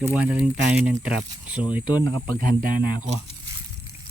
gawa na rin tayo ng trap. So ito nakapaghanda na ako.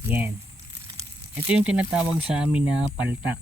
Yan. Ito yung tinatawag sa amin na paltak.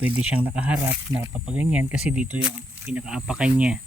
Pwede siyang nakaharap nakapapaganyan kasi dito yung pinakaapakan niya.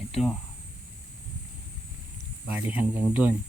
Ito. Bali hanggang doon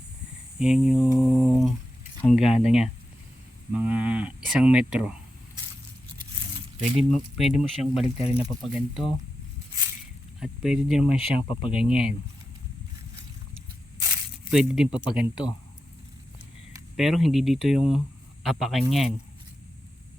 yan yung hangganan niya. Mga isang metro. Pwede mo, pwede mo siyang baliktarin na papaganto. At pwede din naman siyang papaganyan pwede din papaganto pero hindi dito yung apakan yan.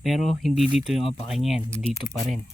Pero hindi dito yung apakan yan. Dito pa rin.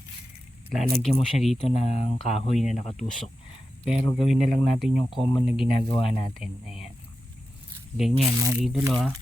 Lalagyan mo siya dito ng kahoy na nakatusok. Pero gawin na lang natin yung common na ginagawa natin. Ayan. Ganyan mga idolo ha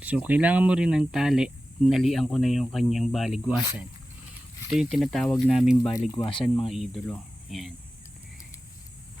so kailangan mo rin ng tali. Nalian ko na yung kanyang baligwasan. Ito yung tinatawag naming baligwasan mga idolo ayan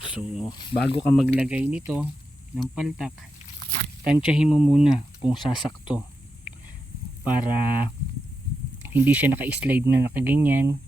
so bago ka maglagay nito ng paltak tansyahin mo muna kung sasakto para hindi siya naka-slide na nakaganyan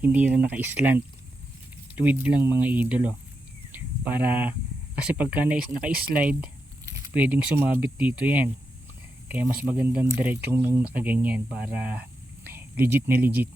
hindi na naka-slant. Tweed lang mga idolo. Para kasi pagka na- naka-slide pwedeng sumabit dito yan. Kaya mas magandang diretsong nang nakaganyan para legit na legit.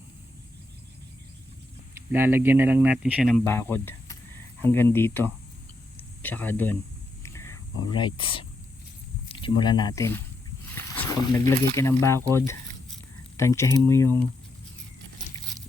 Lalagyan na lang natin siya ng bakod hanggang dito. Tsaka dun. Alright. Simulan natin. So pag naglagay ka ng bakod tansyahin mo yung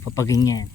papaganyan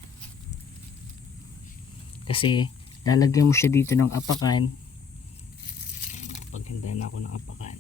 kasi lalagyan mo siya dito ng apakan. Paghanda na ako ng apakan.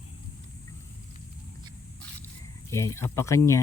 Yan apakan niya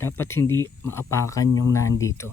dapat hindi maapakan yung nandito.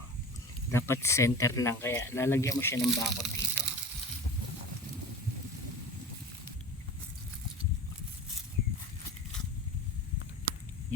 Dapat center lang kaya lalagyan mo siya ng bakod dito.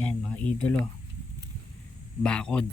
Yan mga idolo. Bakod.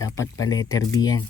Dapat pa letter B yan.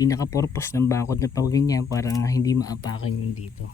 Pinaka purpose ng bakod na pag ganyan para hindi maapakan yung dito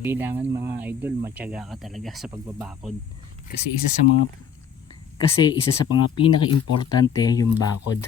kailangan mga idol matyaga ka talaga sa pagbabakod. Kasi isa sa mga kasi isa sa mga pinaka importante yung bakod.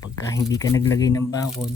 Pagka hindi ka naglagay ng bakod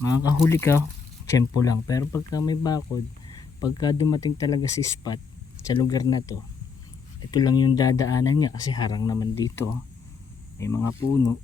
makakahuli ka tsempo lang. Pero pagka may bakod pagka dumating talaga si spot sa lugar na to ito lang yung dadaanan niya kasi harang naman dito. May mga puno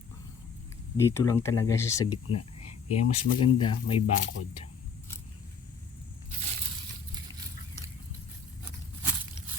dito lang talaga siya sa gitna. Kaya mas maganda may bakod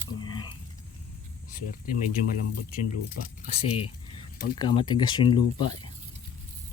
Ayan. swerte medyo malambot yung lupa kasi pagka matigas yung lupa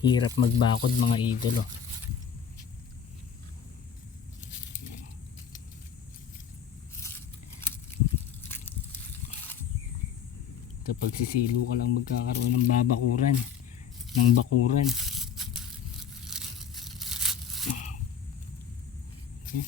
hirap magbakod mga idolo kapag sisilo ka lang magkakaroon ng babakuran ng bakuran Okay.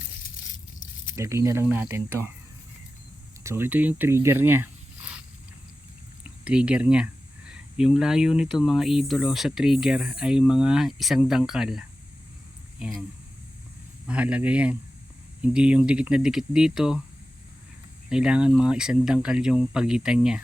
lagay na lang natin to so ito yung trigger nya trigger nya yung layo nito mga idolo sa trigger ay mga isang dangkal. Yan. Mahalaga yan. Hindi yung dikit na dikit dito. Kailangan mga isang dangkal yung pagitan nya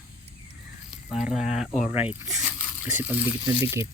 para alright. Kasi pag dikit na dikit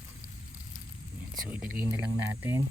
yan, so ilagay na lang natin.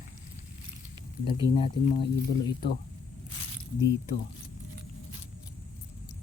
Ilagay natin mga idolo ito. Dito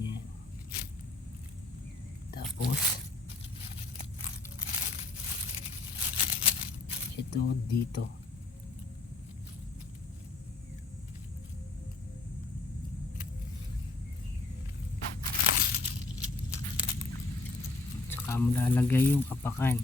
yan. Tapos ito dito. Saka mo lalagay yung apakan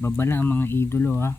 babala ang mga idolo ha?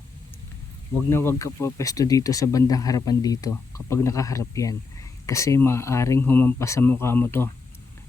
Wag na wag ka pwesto dito sa bandang harapan dito kapag nakaharap yan kasi maaaring humampas sa mukha mo to.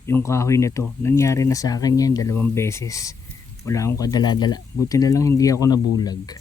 Yung kahoy na to nangyari na sa akin yan dalawang beses. Wala akong kadaladala. Buti na lang hindi ako nabulag.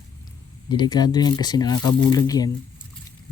Delikado yan kasi nakakabulag yan.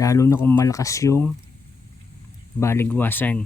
Lalo na kung malakas yung baligwasan.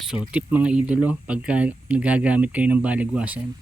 So tip mga idolo pagka nagagamit kayo ng baligwasan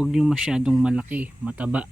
huwag nyo masyadong malaki mataba.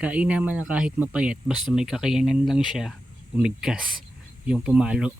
Kain naman na kahit mapayat basta may kakayanan lang siya umigkas. Yung pumalo.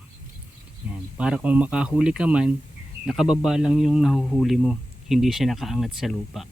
Yan. Para kung makahuli ka man, nakababa lang yung nahuhuli mo. Hindi siya nakaangat sa lupa.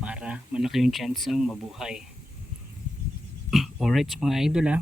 Para malaki yung chance ang mabuhay. Alright mga idol ha.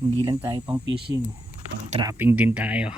Hindi lang tayo pang fishing. Pang trapping din tayo.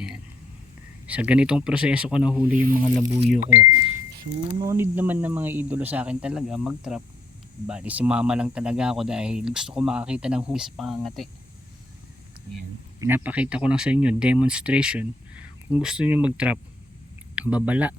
Yan. Sa ganitong proseso ko nahuli yung mga labuyo ko. So no need naman ng mga idolo sa akin talaga mag-trap. Bali sumama lang talaga ako dahil gusto ko makakita ng huli sa pangangati. Yan. Pinapakita ko lang sa inyo demonstration. Kung gusto niyo mag-trap, babala.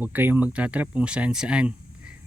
Huwag kayong magtatrap kung saan saan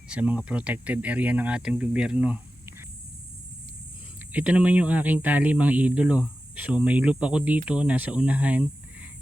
sa mga protected area ng ating gobyerno. Ito naman yung aking tali mga idolo. So may loop ako dito nasa unahan.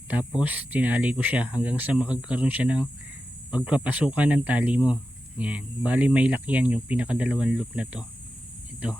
Tapos tinali ko siya hanggang sa makagkaroon siya ng pagpapasukan ng tali mo. Yan. Bali may lakyan yung pinakadalawang loop na to. Ito.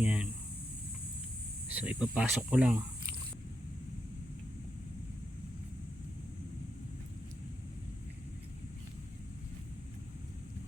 Yan. So ipapasok ko lang.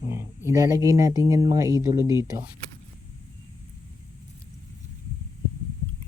Yan. Ilalagay natin yan mga idolo dito.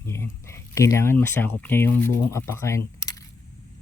Yan. Kailangan masakop niya yung buong apakan.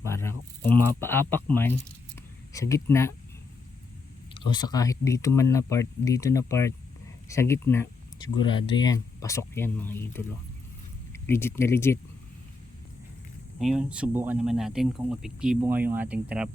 Para kung mapaapak man sa gitna o sa kahit dito man na part, dito na part sa gitna, sigurado yan. Pasok yan mga idolo. Legit na legit. Ngayon, subukan naman natin kung epektibo nga yung ating trap.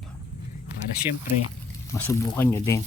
Para syempre, masubukan nyo din.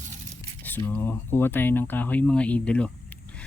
So, kuha tayo ng kahoy mga idolo.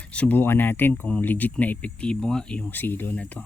Subukan natin kung legit na epektibo nga yung silo na to.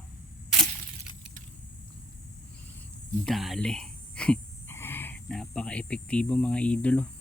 Dale. Napaka-epektibo mga idolo.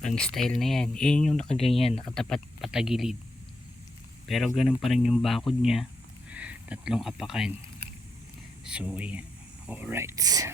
Ibang style na yan. Ayan yung nakaganyan, nakatapat patagilid. Pero ganun pa rin yung bakod niya. Tatlong apakan. So, ayan. Alright.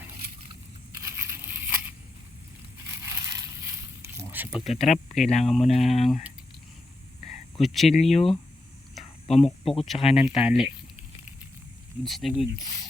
Oh, sa pagtatrap, kailangan mo ng kutsilyo, pamukpok, tsaka ng tali. Goods na goods.